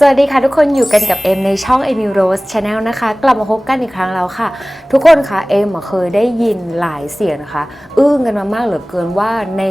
สวัสดีค่ะทุกคนอยู่กันกับเอ็มในช่อง e m i Rose Channel นะคะ กลับมาพบกันอีกครั้งแล้วค่ะ ทุกคนคะเอ็มเคยได้ยินหลายเสียงนะคะอึ้งกันมามากเหลือเกินว่าใน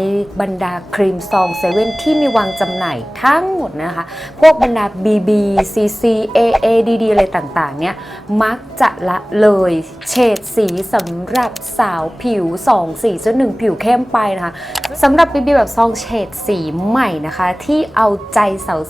บรรดาครีมซองเซเว่นที่มีวางจำหน่ายทั้งหมดนะคะ พวกบรรดา BB CC AA DD อะไรต่างๆ เนี่ย มักจะละเลยเฉดสีสำหรับสาวผิว 2 สีจนหนึ่งผิวเข้มไปนะคะสำหรับ BB แบบซองเฉดสีใหม่นะคะ ที่เอาใจ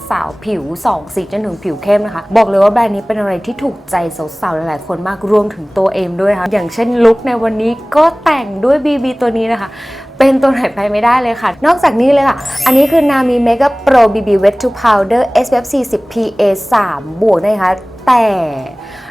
สาวๆผิว 2 สีจนถึงผิวเข้มนะคะ บอกเลยว่าแบรนด์นี้เป็นอะไรที่ถูกใจสาวๆหลายๆคนมากรวมถึงตัวเองด้วยนะคะอย่างเช่นลุคในวันนี้ก็แต่งด้วย BB ตัวนี้นะคะเป็นตัวไหนไปไม่ได้เลยค่ะ นอกจากนี้เลยค่ะ อันนี้คือ Nami Mega Pro BB Wet to Powder SPF 40 PA 3 บวกนะคะ แต่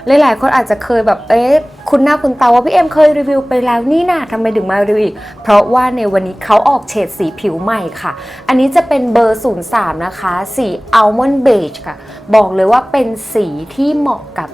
หลายๆคนอาจจะเคยแบบเอ๊ะคุณหน้าคุณตาว่าพี่เอ็มเคยรีวิวไปแล้วนี่นะทำไมถึงมารีวิวอีก เพราะว่าในวันนี้เขาออกเฉดสีผิวใหม่ค่ะ อันนี้จะเป็นเบอร์ 03 นะคะ สีอัลมอนด์เบจค่ะ บอกเลยว่าเป็นสีที่เหมาะกับ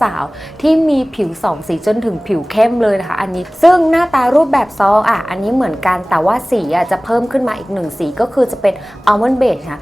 สาวๆ ที่มีผิวสองสีจนถึงผิวเข้มเลยนะคะอันนี้ ซึ่งหน้าตารูปแบบซองอะ อันนี้เหมือนกันแต่ว่าสีอะจะเพิ่มขึ้นมาอีกหนึ่งสีก็คือจะเป็นอัลมอนด์เบจค่ะ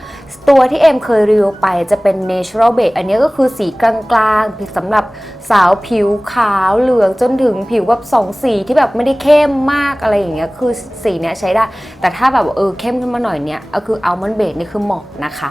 ตัวที่เอ็มเคยรีวิวไปจะเป็น natural beige อันนี้ก็คือสีกลางๆสำหรับสาวผิวขาวเหลืองจนถึงผิวแบบสองสีที่แบบไม่ได้เข้มมากอะไรอย่างเงี้ยคือสีเนี้ยใช้ได้ แต่ถ้าแบบเออเข้มขึ้นมาหน่อยเนี้ยก็คืออัลมอนด์เบจนี่คือเหมาะนะคะ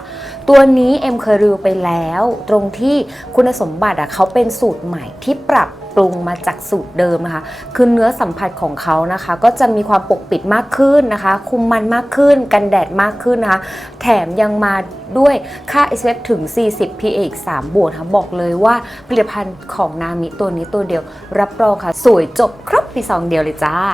ตัวนี้เอ็มเคยรีวิวไปแล้ว ตรงที่คุณสมบัติอะเขาเป็นสูตรใหม่ที่ปรับ ปรุงมาจากสูตรเดิมนะคะ คือเนื้อสัมผัสของเขานะคะ ก็จะมีความปกปิดมากขึ้นนะคะ คุมมันมากขึ้น กันแดดมากขึ้นนะคะ แถมยังมาด้วยค่า SPF ถึง 40 PA อีก3บวกค่ะบอกเลยว่าผลิตภัณฑ์ของนามิตัวนี้ตัวเดียว รับรองค่ะ สวยจบครบที่ซองเดียวเลยจ้า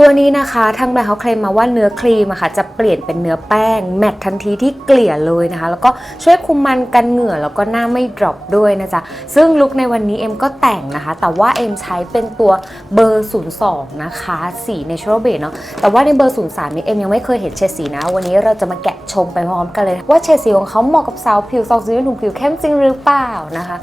ตัวนี้นะคะทางแบรนด์เขาเคลมมาว่าเนื้อครีมอะค่ะจะเปลี่ยนเป็นเนื้อแป้งแมตต์ทันทีที่เกลี่ยเลยนะคะ แล้วก็ช่วยคุมมันกันเหงื่อแล้วก็หน้าไม่ดรอปด้วยนะจ๊ะซึ่งลุคในวันนี้เอ็มก็แต่งนะคะ แต่ว่าเอ็มใช้เป็นตัวเบอร์ 02 นะคะสี natural beige เนาะแต่ว่าในเบอร์ 03นี้เอ็มยังไม่เคยเห็นเฉดสีนะ วันนี้เราจะมาแกะชมไปพร้อมกันเลย ว่าเฉดสีของเขาเหมาะกับสาวผิวซองสีถุงผิวเข้มจริงหรือเปล่านะคะ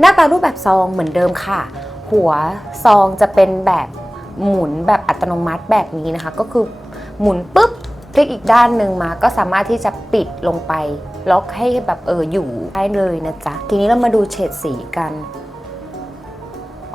หน้าตารูปแบบซองเหมือนเดิมค่ะ หัวซองจะเป็นแบบ หมุนแบบอัตโนมัติแบบนี้นะคะ ก็คือหมุนปุ๊บพลิกอีกด้านหนึ่งมาก็สามารถที่จะปิดลงไปล็อกให้แบบเอออยู่ได้เลยนะจ๊ะ ทีนี้เรามาดูเฉดสีกัน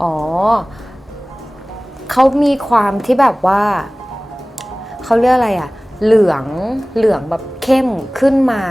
อ๋อเขามีความที่แบบว่าเขาเรียกอะไรอะเหลืองเหลืองแบบเข้มขึ้นมา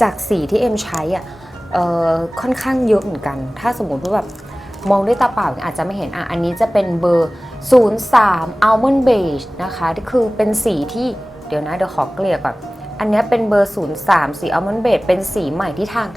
จากสีที่เอ็มใช้อะเอ่อค่อนข้างเยอะเหมือนกัน ถ้าสมมติว่าแบบ มองด้วยตาเปล่าอาจจะไม่เห็นอะอันนี้จะเป็นเบอร์ 03 Almond Beige นะคะที่คือเป็นสีที่เดี๋ยวนะเดี๋ยวขอเกลี่ยก่อนอันนี้เป็นเบอร์ 03 สี Almond Beige เป็นสีใหม่ที่ทาง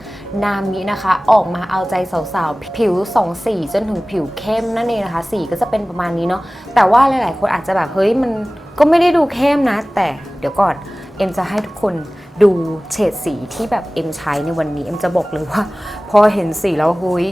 นามินะคะ ออกมาเอาใจสาวๆ ผิว 2 สีจนถึงผิวเข้มนั่นเองนะคะ สีก็จะเป็นประมาณนี้เนาะ แต่ว่าหลายๆ คนอาจจะแบบ เฮ้ย มันก็ไม่ได้ดูเข้มนะ แต่เดี๋ยวก่อน เอ็มจะให้ทุกคนดูเฉดสีที่แบบเอ็มใช้ในวันนี้ เอ็มจะบอกเลยว่า พอเห็นสีแล้วเฮ้ย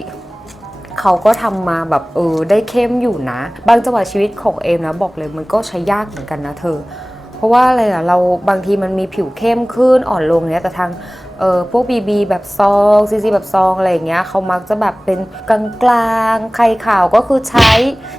เขาก็ทำมาแบบเออได้เข้มอยู่นะ บางจังหวะชีวิตของเอมนะบอกเลยมันก็ใช้ยากเหมือนกันนะเธอ เพราะว่าอะไรอะเราบางทีมันมีผิวเข้มขึ้นอ่อนลงเนี้ยแต่ทางเออพวก BB แบบซองซีซีแบบซองอะไรอย่างเงี้ยเขามักจะแบบเป็นกลางกลางใครขาวก็คือใช้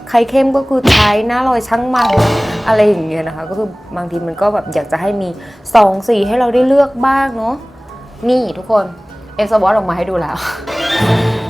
ใครเข้มก็คือใช้หน้าลอยช่างมันอะไรอย่างเงี้ยนะคะ ก็คือบางทีมันก็แบบอยากจะให้มีสองสีให้เราได้เลือกบ้างเนาะนี่ทุกคน เอ็มสวอตออกมาให้ดูแล้ว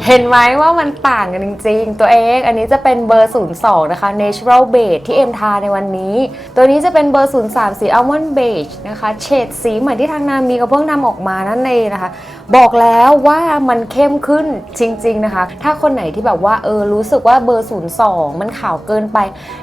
เห็นไหมว่ามันต่างกันจริงๆ ตัวเองอันนี้จะเป็นเบอร์ 02 นะคะ Natural Beige ที่เอ็มทาในวันนี้ ตัวนี้จะเป็นเบอร์ 03 สี Almond Beige นะคะ เฉดสีใหม่ที่ทางนามีก็เพิ่งนำออกมานั่นเองนะคะ บอกแล้วว่ามันเข้มขึ้นจริง ๆนะคะ ถ้าคนไหนที่แบบว่าเออรู้สึกว่าเบอร์ 02 มันขาวเกินไป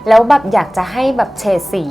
แล้วแบบอยากจะให้แบบเฉดสี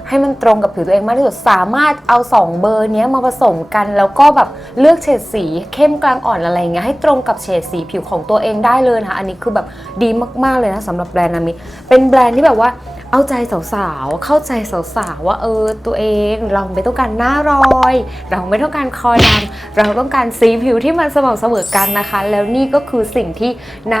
ให้มันตรงกับผิวตัวเองมากที่สุดสามารถเอา 2 เบอร์นี้มาผสมกัน แล้วก็แบบเลือกเฉดสีเข้มกลางอ่อนอะไรเงี้ยให้ตรงกับเฉดสีผิวของตัวเองได้เลยนะคะอันนี้คือแบบดีมากๆเลยนะสำหรับแบรนด์นามิเป็นแบรนด์ที่แบบว่าเอาใจสาวๆ เข้าใจสาวๆ ว่าเออตัวเองเราไม่ต้องการหน้ารอย เราไม่ต้องการคอดำเราต้องการสีผิวที่มันสม่ำเสมอกันนะคะ แล้วนี่ก็คือสิ่งที่นา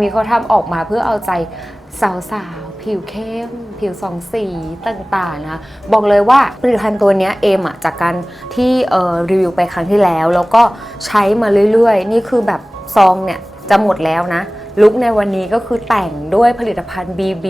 มิเขาทำออกมาเพื่อเอาใจสาวๆ ผิวเข้ม ผิวสองสีต่างๆนะคะบอกเลยว่าผลิตภัณฑ์ตัวนี้เอมอะจากการที่ออรีวิวไปครั้งที่แล้ว แล้วก็ใช้มาเรื่อยๆ นี่คือแบบซองเนี่ย จะหมดแล้วนะ ลุคในวันนี้ก็คือแต่งด้วยผลิตภัณฑ์ BB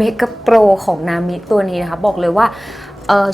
Makeup Pro ของนามิตัวนี้นะคะ บอกเลยว่า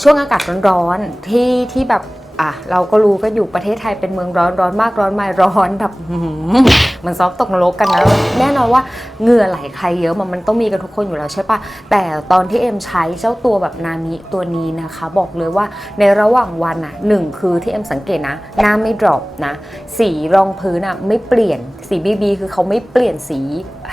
ช่วงอากาศร้อนๆที่ที่แบบ อะเราก็รู้ก็อยู่ประเทศไทยเป็นเมืองร้อนร้อนมากร้อนไม่ร้อนแบบอื้อหือมันซ้อมตกนรกกันนะแน่นอนว่าเหงื่อไหลใครเยอะมันมันต้องมีกันทุกคนอยู่แล้วใช่ปะแต่ตอนที่เอ็มใช้เจ้าตัวแบบนามิตัวนี้นะคะ บอกเลยว่าในระหว่างวันอะหนึ่งคือที่เอ็มสังเกตนะหน้าไม่ดรอปนะ สีรองพื้นอะไม่เปลี่ยนสีบีบีคือเขาไม่เปลี่ยนสี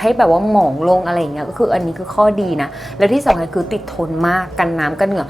ให้แบบว่าหมองลงอะไรอย่างเงี้ยก็คืออันนี้คือข้อดีนะ แล้วที่สำคัญคือติดทนมากกันน้ำกันเหงื่อ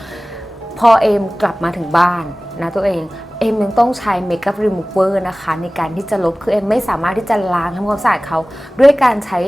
พอเอมกลับมาถึงบ้านนะตัวเองเอมยังต้องใช้เมคอัพรีมูเวอร์นะคะในการที่จะลบคือเอมไม่สามารถที่จะล้างทำความสะอาดเขาด้วยการใช้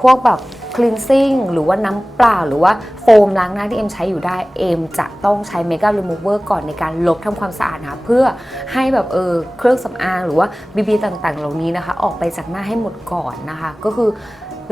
พวกแบบ cleansing หรือว่าน้ำเปล่าหรือว่าโฟมล้างหน้าที่เอมใช้อยู่ได้เอมจะต้องใช้เมคอัพรีมูเวอร์ก่อนในการลบทำความสะอาดนะคะเพื่อให้แบบเออเครื่องสำอางหรือว่าบีบีต่างๆ เหล่านี้นะคะ ออกไปจากหน้าให้หมดก่อนนะคะ ก็คือ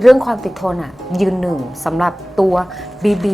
เรื่องความติดทนอะยืนหนึ่งสำหรับตัว BB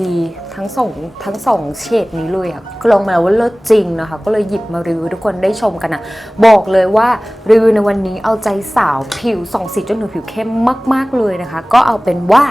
ทั้งสองทั้งสองเฉดนี้เลยอะลองมาแล้วว่าเลิศจริงนะคะ ก็เลยหยิบมารีวิวทุกคนได้ชมกันอะบอกเลยว่ารีวิวในวันนี้เอาใจสาวผิวสองสีจนถึงผิวเข้มมาก ๆเลยนะคะ ก็เอาเป็นว่า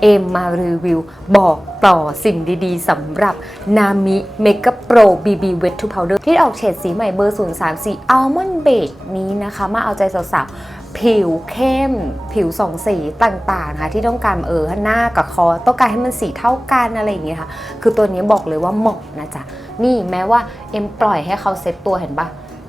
เอมมารีวิวบอกต่อสิ่งดีๆสำหรับนามิเมก p โปร BB Wet to Powder ที่ออกเฉดสีใหม่เบอร์ 03สี Almond Beige นี้นะคะ มาเอาใจสาวๆ ผิวเข้ม ผิวสองสีต่างๆนะคะที่ต้องการเออหน้ากับคอต้องการให้มันสีเท่ากันอะไรอย่างเงี้ยค่ะ คือตัวนี้บอกเลยว่าเหมาะนะจ๊ะนี่แม้ว่าเอ็มปล่อยให้เขาเซ็ตตัวเห็นปะ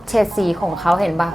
เฉดสีของเขาเห็นปะ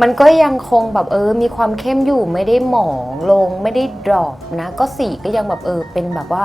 มันก็ยังคงแบบเออ มีความเข้มอยู่ไม่ได้หมองลงไม่ได้ดรอปนะ ก็สีก็ยังแบบเออเป็นแบบว่า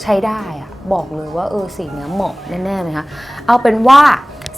ใช้ได้อะบอกเลยว่าเออสีเนี้ยเหมาะแน่ๆเลยค่ะเอาเป็นว่า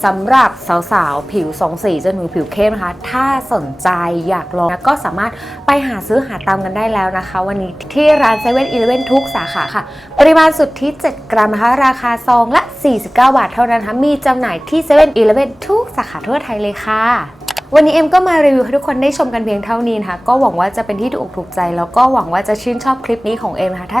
สำหรับสาวๆ ผิวสองสีจนถึงผิวเข้มนะคะ ถ้าสนใจอยากลองก็สามารถไปหาซื้อหาตามกันได้แล้วนะคะ วันนี้ที่ร้าน7 e เ e ่นอทุกสาขาค่ะ ปริมาณสุดที่ 7 กรัมนะคะ ราคาซองละ 49 บาทเท่านั้นนะคะมีจำหน่ายที่7 e เ e ่นทุกสาขาทั่วไทยเลยค่ะ วันนี้เอ็มก็มารีวิวให้ทุกคนได้ชมกันเพียงเท่านี้นะคะก็หวังว่าจะเป็นที่ถูกอกถูกใจ แล้วก็หวังว่าจะชื่นชอบคลิปนี้ของเอ็มนะคะถ้า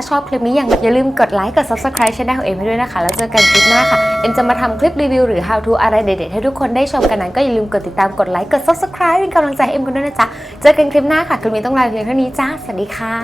ชอบคลิปนี้อย่างอย่าลืมกดไลค์กด subscribe ช่องของเอ็มให้ด้วยนะคะ แล้วเจอกันคลิปหน้าค่ะ เอ็มจะมาทำคลิปรีวิวหรือ how to อะไรเด็ดๆให้ทุกคนได้ชมกันนั้นก็อย่าลืมกดติดตามกดไลค์กด subscribe เป็นกำลังใจให้เอ็มกันด้วยนะจ๊ะเจอกันคลิปหน้าค่ะคลิปนี้ต้องลาเพียงเท่านี้จ้าสวัสดีค่ะ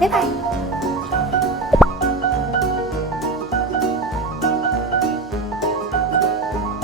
บ๊ายบาย